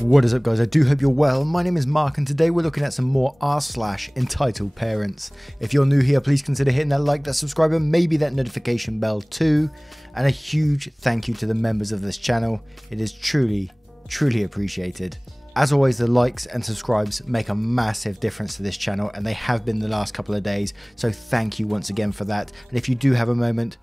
What is up guys, I do hope you're well. My name is Mark and today we're looking at some more r slash entitled parents. If you're new here, please consider hitting that like, that subscribe and maybe that notification bell too. And a huge thank you to the members of this channel. It is truly, truly appreciated. As always, the likes and subscribes make a massive difference to this channel and they have been the last couple of days. So thank you once again for that. And if you do have a moment,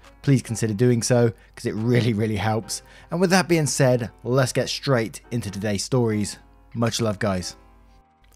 please consider doing so because it really, really helps. And with that being said, let's get straight into today's stories. Much love, guys.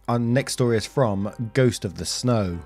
Our next story is from Ghost of the Snow.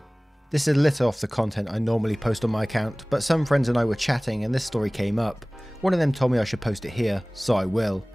This is a little off the content I normally post on my account, but some friends and I were chatting and this story came up. One of them told me I should post it here, so I will.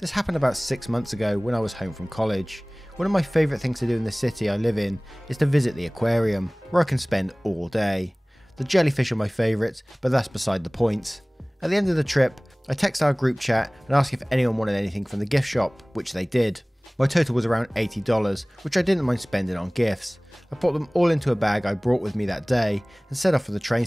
This happened about six months ago when I was home from college. One of my favourite things to do in the city I live in is to visit the aquarium, where I can spend all day. The jellyfish are my favourites, but that's beside the point. At the end of the trip, I text our group chat and asked if anyone wanted anything from the gift shop, which they did. My total was around $80, which I didn't mind spending on gifts. I put them all into a bag I brought with me that day and set off for the train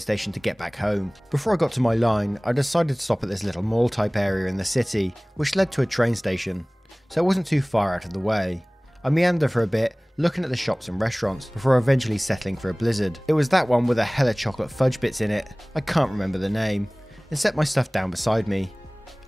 station to get back home. Before I got to my line, I decided to stop at this little mall type area in the city, which led to a train station, so it wasn't too far out of the way. I meandered for a bit, looking at the shops and restaurants, before eventually settling for a blizzard. It was that one with a hella chocolate fudge bits in it, I can't remember the name, and set my stuff down beside me.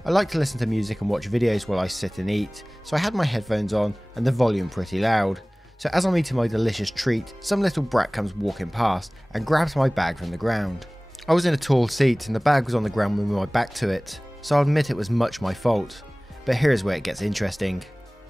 I like to listen to music and watch videos while I sit and eat, so I had my headphones on and the volume pretty loud. So as I'm eating my delicious treat, some little brat comes walking past and grabs my bag from the ground. I was in a tall seat and the bag was on the ground with my back to it, so I'll admit it was much my fault. But here's where it gets interesting.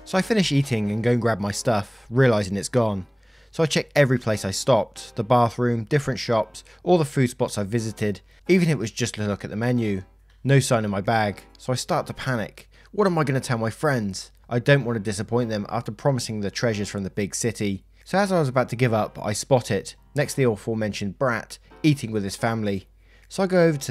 So I finish eating and go and grab my stuff, realising it's gone. So I check every place I stopped, the bathroom, different shops, all the food spots I visited, even if it was just to look at the menu. No sign of my bag, so I start to panic. What am I going to tell my friends? I don't want to disappoint them after promising the treasures from the big city. So as I was about to give up, I spot it, next to the aforementioned brat, eating with his family. So I go over to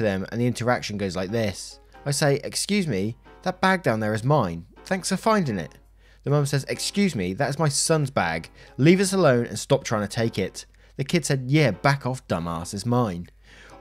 them and the interaction goes like this. I say, excuse me, that bag down there is mine. Thanks for finding it. The mum says, excuse me, that is my son's bag. Leave us alone and stop trying to take it. The kid said, yeah, back off dumbass, it's mine.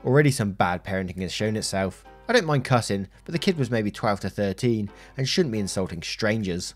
Already some bad parenting has shown itself. I don't mind cussing, but the kid was maybe 12 to 13 and shouldn't be insulting strangers.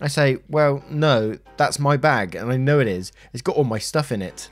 I say, well, no, that's my bag, and I know it is. It's got all my stuff in it.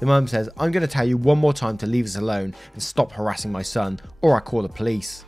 The mum says, I'm going to tell you one more time to leave us alone and stop harassing my son, or I call the police.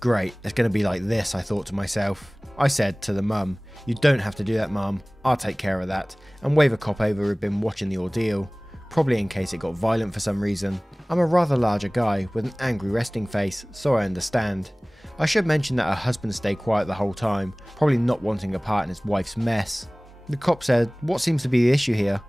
Great, it's going to be like this, I thought to myself. I said to the mum, You don't have to do that, mum. I'll take care of that, and wave a cop over who had been watching the ordeal, probably in case it got violent for some reason. I'm a rather larger guy with an angry resting face, so I understand. I should mention that her husband stayed quiet the whole time, probably not wanting a part in his wife's mess. The cop said, What seems to be the issue here?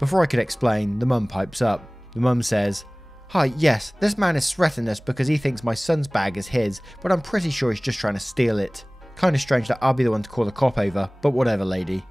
Before I could explain, the mum pipes up. The mum says, Hi, yes, this man is threatening us because he thinks my son's bag is his, but I'm pretty sure he's just trying to steal it. Kinda strange that I'll be the one to call the cop over, but whatever, lady.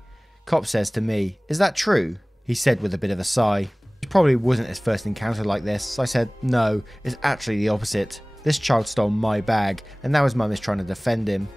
Cop says to me, Is that true? He said with a bit of a sigh. It probably wasn't his first encounter like this, so I said, No, it's actually the opposite. This child stole my bag, and now his mum is trying to defend him.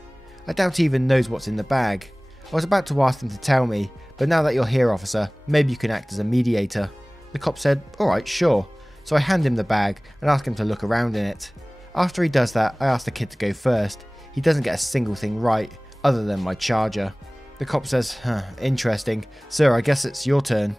I doubt he even knows what's in the bag. I was about to ask him to tell me, but now that you're here, officer, maybe you can act as a mediator. The cop said, Alright, sure. So I hand him the bag and ask him to look around in it. After he does that, I ask the kid to go first. He doesn't get a single thing right, other than my charger. The cop says, huh, interesting. Sir, I guess it's your turn.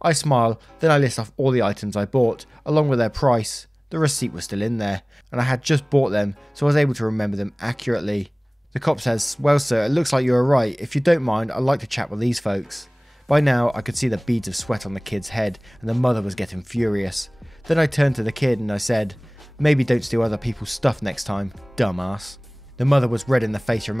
I smile, then I list off all the items I bought, along with their price. The receipt was still in there, and I had just bought them, so I was able to remember them accurately. The cop says, Well, sir, it looks like you are right. If you don't mind, I'd like to chat with these folks. By now, I could see the beads of sweat on the kid's head, and the mother was getting furious. Then I turned to the kid and I said, Maybe don't steal other people's stuff next time, dumbass. The mother was red in the face from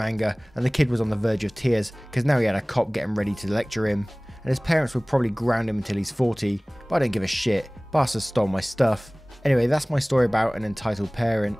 anger, and the kid was on the verge of tears because now he had a cop getting ready to lecture him. And his parents would probably ground him until he's 40, but I don't give a shit. Bastard stole my stuff. Anyway, that's my story about an entitled parent.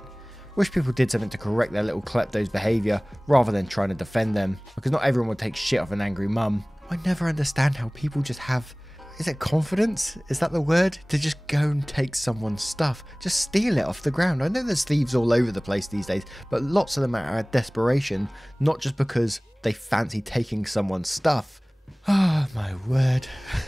Wish people did something to correct their little klepto's behaviour rather than trying to defend them, because not everyone would take shit off an angry mum. I never understand how people just have. Is it confidence? Is that the word? To just go and take someone's stuff. Just steal it off the ground. I know there's thieves all over the place these days, but lots of them are out of desperation, not just because they fancy taking someone's stuff. Ah, my word.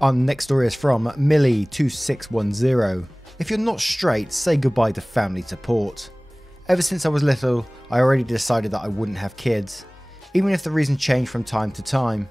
Our next story is from Millie2610. If you're not straight, say goodbye to family support. Ever since I was little, I already decided that I wouldn't have kids, even if the reason changed from time to time.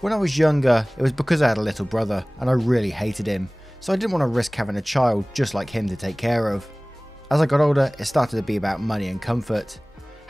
When I was younger, it was because I had a little brother and I really hated him, so I didn't want to risk having a child just like him to take care of. As I got older, it started to be about money and comfort.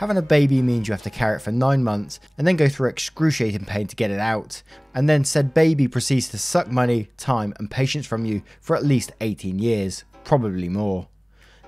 Having a baby means you have to carry it for 9 months and then go through excruciating pain to get it out, and then said baby proceeds to suck money, time, and patience from you for at least 18 years, probably more.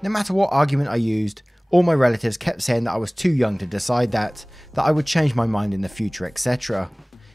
No matter what argument I used, all my relatives kept saying that I was too young to decide that, that I would change my mind in the future, etc.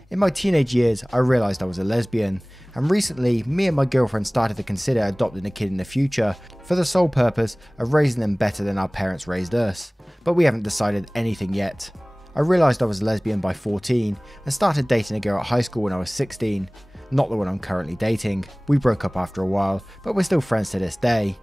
In my teenage years, I realised I was a lesbian, and recently, me and my girlfriend started to consider adopting a kid in the future for the sole purpose of raising them better than our parents raised us, but we haven't decided anything yet. I realised I was a lesbian by 14 and started dating a girl at high school when I was 16, not the one I'm currently dating. We broke up after a while, but we're still friends to this day.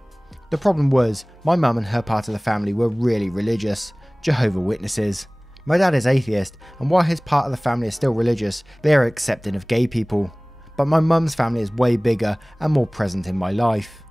The problem was, my mum and her part of the family were really religious, Jehovah Witnesses. My dad is atheist, and while his part of the family is still religious, they are accepting of gay people. But my mum's family is way bigger and more present in my life.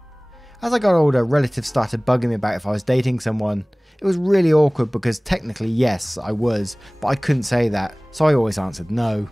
As I got older, relatives started bugging me about if I was dating someone. It was really awkward because technically, yes, I was, but I couldn't say that, so I always answered no.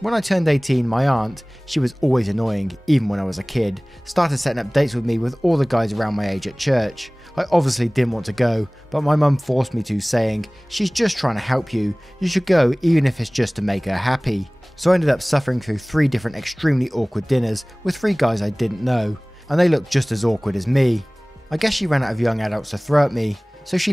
When I turned 18, my aunt, she was always annoying, even when I was a kid, started setting up dates with me with all the guys around my age at church. I obviously didn't want to go, but my mum forced me to, saying, She's just trying to help you, you should go even if it's just to make her happy. So I ended up suffering through three different extremely awkward dinners with three guys I didn't know, and they looked just as awkward as me. I guess she ran out of young adults to throw at me, so she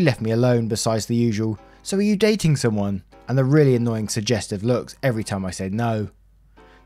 left me alone besides the usual, so are you dating someone? And the really annoying suggestive looks every time I said no.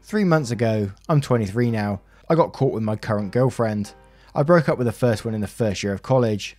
Three months ago, I'm 23 now, I got caught with my current girlfriend. I broke up with the first one in the first year of college.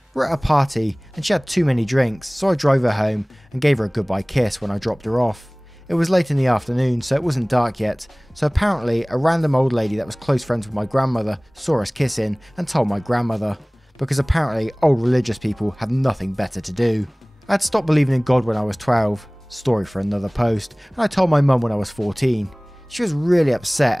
We're at a party and she had too many drinks, so I drove her home and gave her a goodbye kiss when I dropped her off. It was late in the afternoon, so it wasn't dark yet, so apparently a random old lady that was close friends with my grandmother saw us kissing and told my grandmother, because apparently old religious people have nothing better to do. I'd stopped believing in God when I was 12, story for another post, and I told my mum when I was 14. She was really upset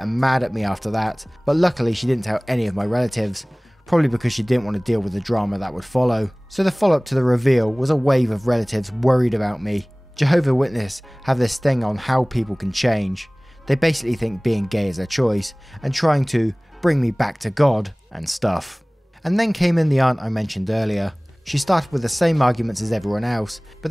and mad at me after that, but luckily she didn't tell any of my relatives, probably because she didn't want to deal with the drama that would follow. So the follow up to the reveal was a wave of relatives worried about me. Jehovah Witness have this thing on how people can change. They basically think being gay is a choice and trying to bring me back to God and stuff. And then came in the aunt I mentioned earlier. She started with the same arguments as everyone else, but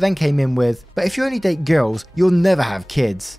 then came in with, but if you only date girls, you'll never have kids.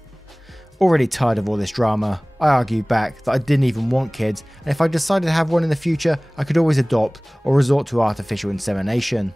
Already tired of all this drama, I argued back that I didn't even want kids, and if I decided to have one in the future, I could always adopt or resort to artificial insemination.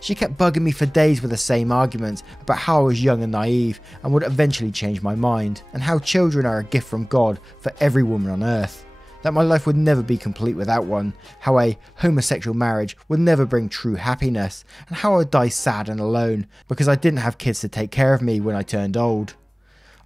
She kept bugging me for days with the same arguments about how I was young and naive and would eventually change my mind, and how children are a gift from God for every woman on earth. That my life would never be complete without one, how a homosexual marriage would never bring true happiness, and how I would die sad and alone because I didn't have kids to take care of me when I turned old.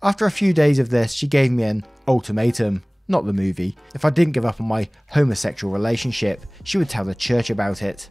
After a few days of this, she gave me an ultimatum, not the movie. If I didn't give up on my homosexual relationship, she would tell the church about it.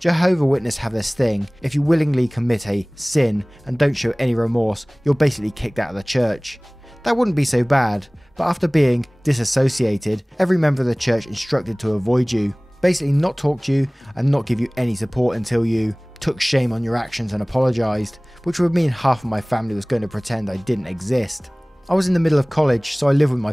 Jehovah Witness have this thing, if you willingly commit a sin and don't show any remorse, you're basically kicked out of the church. That wouldn't be so bad, but after being disassociated, every member of the church instructed to avoid you, basically not talk to you and not give you any support until you took shame on your actions and apologised, which would mean half of my family was going to pretend I didn't exist. I was in the middle of college, so I lived with my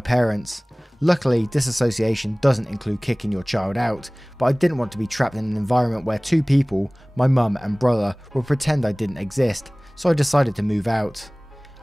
parents. Luckily, disassociation doesn't include kicking your child out, but I didn't want to be trapped in an environment where two people, my mum and brother, would pretend I didn't exist, so I decided to move out.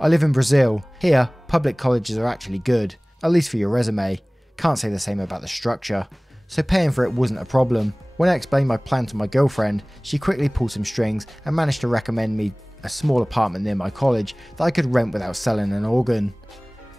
I live in Brazil. Here, public colleges are actually good, at least for your resume. Can't say the same about the structure. So paying for it wasn't a problem. When I explained my plan to my girlfriend, she quickly pulled some strings and managed to recommend me a small apartment near my college that I could rent without selling an organ.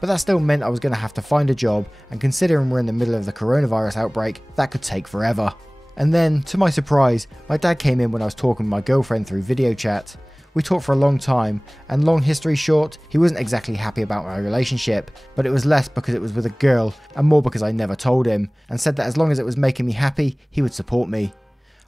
But that still meant I was going to have to find a job, and considering we're in the middle of the coronavirus outbreak, that could take forever. And then, to my surprise, my dad came in when I was talking with my girlfriend through video chat. We talked for a long time, and long history short, he wasn't exactly happy about my relationship, but it was less because it was with a girl and more because I never told him, and said that as long as it was making me happy, he would support me.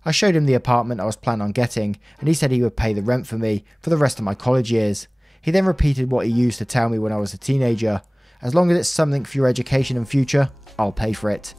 I showed him the apartment I was planning on getting, and he said he would pay the rent for me for the rest of my college years. He then repeated what he used to tell me when I was a teenager As long as it's something for your education and future, I'll pay for it.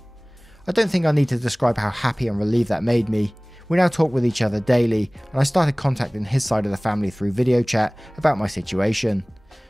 I don't think I need to describe how happy and relieved that made me. We now talk with each other daily, and I started contacting his side of the family through video chat about my situation.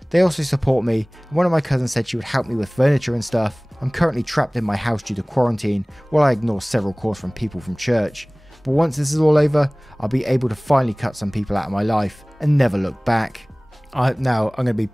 They also support me, and one of my cousins said she would help me with furniture and stuff. I'm currently trapped in my house due to quarantine, while I ignore several calls from people from church. But once this is all over, I'll be able to finally cut some people out of my life and never look back. I, now, I'm going to be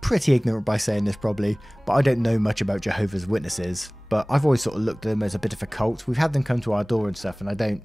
pretty ignorant by saying this probably, but I don't know much about Jehovah's Witnesses. But I've always sort of looked at them as a bit of a cult. We've had them come to our door and stuff, and I don't.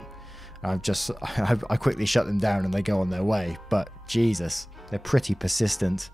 I've just I, I quickly shut them down and they go on their way. But Jesus, they're pretty persistent.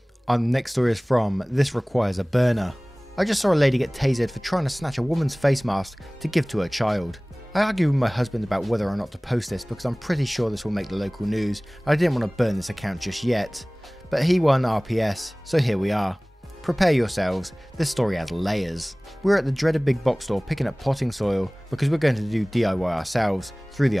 Our next story is from This Requires a Burner. I just saw a lady get tasered for trying to snatch a woman's face mask to give to her child. I argued with my husband about whether or not to post this because I'm pretty sure this will make the local news. I didn't want to burn this account just yet. But he won RPS, so here we are. Prepare yourselves, this story has layers. We're at the dreaded big box store picking up potting soil because we're going to do DIY ourselves through the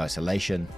isolation.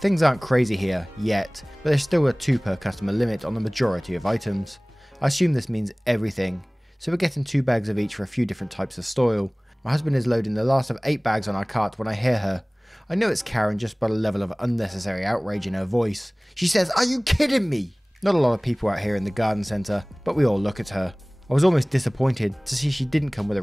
Things aren't crazy here, yet, but there's still a 2 per customer limit on the majority of items. I assume this means everything, so we're getting 2 bags of each for a few different types of soil. My husband is loading the last of 8 bags on our cart when I hear her. I know it's Karen just by the level of unnecessary outrage in her voice. She says, Are you kidding me? Not a lot of people out here in the garden centre, but we all look at her. I was almost disappointed to see she didn't come with a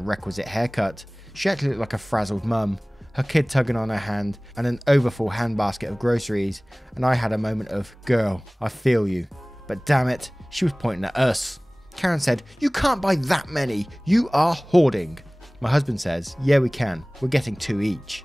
requisite haircut. She actually looked like a frazzled mum, her kid tugging on her hand, and an overfull handbasket of groceries, and I had a moment of, girl, I feel you. But damn it, she was pointing at us. Karen said, You can't buy that many, you are hoarding. My husband says, Yeah, we can, we're getting two each.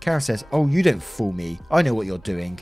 Karen says, Oh, you don't fool me, I know what you're doing.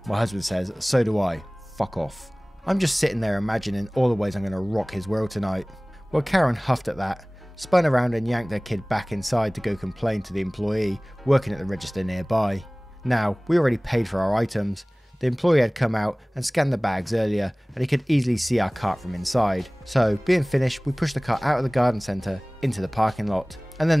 My husband says, So do I, fuck off. I'm just sitting there imagining all the ways I'm going to rock his world tonight. Well, Karen huffed at that, spun around and yanked her kid back inside to go complain to the employee working at the register nearby. Now, we already paid for our items. The employee had come out and scanned the bags earlier and he could easily see our cart from inside. So, being finished, we pushed the cart out of the garden centre into the parking lot. And then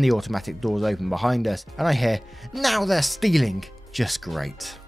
the automatic doors open behind us and I hear, Now they're stealing! Just great.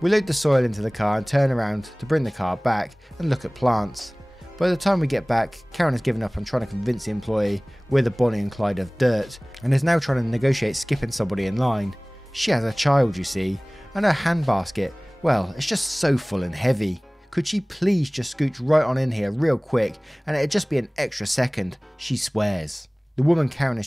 We load the soil into the car and turn around to bring the car back and look at plants. By the time we get back, Karen has given up on trying to convince the employee we're the Bonnie and Clyde of dirt and is now trying to negotiate skipping somebody in line. She has a child, you see, and her handbasket, well, it's just so full and heavy. Could she please just scooch right on in here real quick and it'd just be an extra second, she swears. The woman Karen is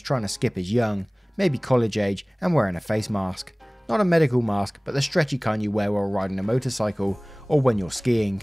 trying to skip is young, maybe college age, and wearing a face mask. Not a medical mask, but the stretchy kind you wear while riding a motorcycle or when you're skiing.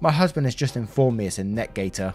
My husband has just informed me it's a neck gaiter.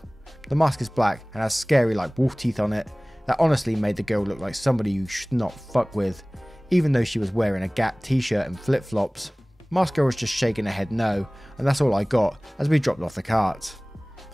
The mask is black and has scary like wolf teeth on it. That honestly made the girl look like somebody you should not fuck with, even though she was wearing a Gap t-shirt and flip-flops. Girl was just shaking her head no, and that's all I got as we dropped off the cart.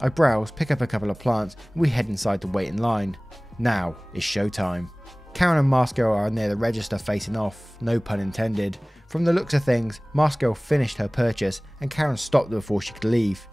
I browse, pick up a couple of plants, and we head inside to wait in line. Now is showtime. Karen and Maskell are near the register facing off, no pun intended. From the looks of things, Maskell finished her purchase and Karen stopped before she could leave.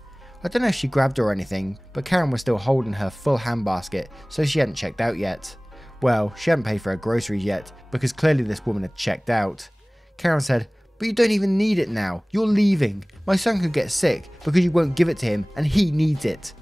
I don't know if she grabbed her or anything, but Karen was still holding her full handbasket, so she hadn't checked out yet. Well, she hadn't paid for her groceries yet, because clearly this woman had checked out. Karen said, But you don't even need it now. You're leaving. My son could get sick because you won't give it to him and he needs it.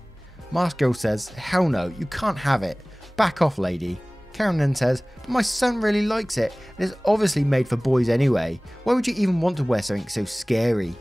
Mask Girl says, Hell no, you can't have it. Back off, lady. Karen then says, but my son really likes it, and it's obviously made for boys anyway. Why would you even want to wear something so scary?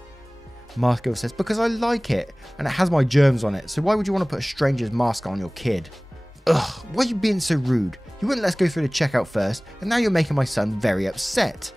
Mask Girl says, because I like it, and it has my germs on it, so why would you want to put a stranger's mask on your kid? Ugh, why are you being so rude? You wouldn't let us go through the checkout first, and now you're making my son very upset.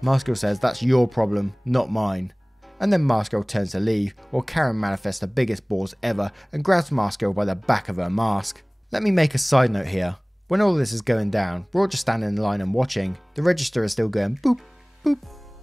Maskell says, that's your problem, not mine. And then Maskell turns to leave, while Karen manifests the biggest balls ever and grabs Maskell by the back of her mask. Let me make a side note here. When all this is going down, we're all just standing in line and watching. The register is still going boop, boop,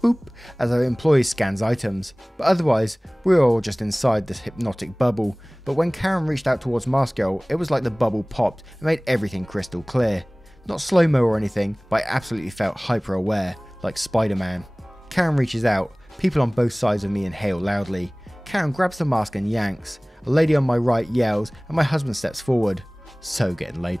boop as our employee scans items, but otherwise, we're all just inside this hypnotic bubble. But when Karen reached out towards Maskell, it was like the bubble popped and made everything crystal clear. Not slow mo or anything, but I absolutely felt hyper aware, like Spider Man. Karen reaches out, people on both sides of me inhale loudly. Karen grabs the mask and yanks. A lady on my right yells, and my husband steps forward. So getting laid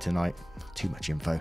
tonight. Too much info.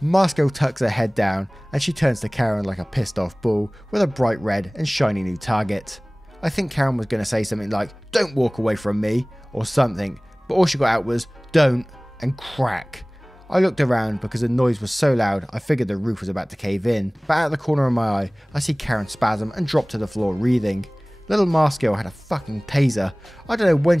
Maskell tucks her head down and she turns to Karen like a pissed off bull with a bright red and shiny new target. I think Karen was going to say something like, don't walk away from me, or something, but all she got out was don't and crack. I looked around because the noise was so loud I figured the roof was about to cave in, but out of the corner of my eye I see Karen spasm and drop to the floor wreathing. Little mask girl had a fucking taser. I don't know when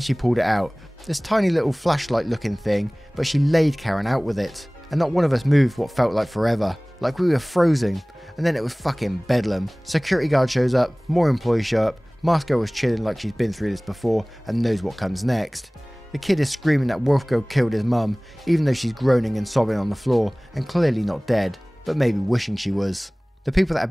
she pulled it out. This tiny little flashlight looking thing, but she laid Karen out with it. And not one of us moved what felt like forever. Like we were frozen. And then it was fucking bedlam. Security guard shows up, more employees show up, Mask girl was chilling like she's been through this before and knows what comes next. The kid is screaming that Wolfgo killed his mum, even though she's groaning and sobbing on the floor and clearly not dead, but maybe wishing she was. The people that had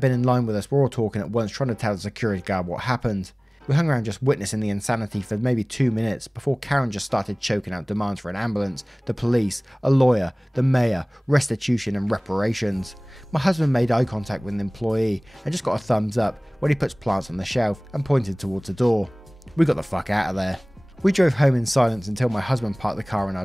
been in line with us were all talking at once trying to tell the security guard what happened. We hung around just witnessing the insanity for maybe two minutes before Karen just started choking out demands for an ambulance, the police, a lawyer, the mayor, restitution and reparations. My husband made eye contact with an employee and just got a thumbs up when he puts plants on the shelf and pointed towards the door. We got the fuck out of there. We drove home in silence until my husband parked the car in our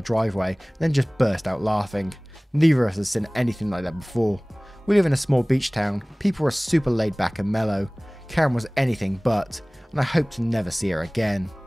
driveway, then just burst out laughing. Neither of us has seen anything like that before. We live in a small beach town, people are super laid back and mellow. Karen was anything but, and I hope to never see her again.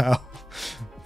Wow.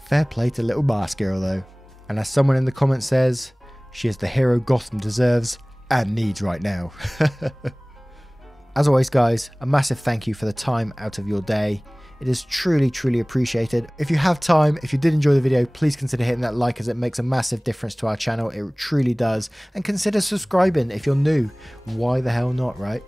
Fair play to little mask girl though. And as someone in the comments says, she is the hero Gotham deserves and needs right now. as always guys, a massive thank you for the time out of your day. It is truly, truly appreciated. If you have time, if you did enjoy the video, please consider hitting that like as it makes a massive difference to our channel. It truly does. And consider subscribing if you're new. Why the hell not, right?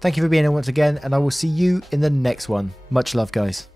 Thank you for being here once again, and I will see you in the next one. Much love, guys.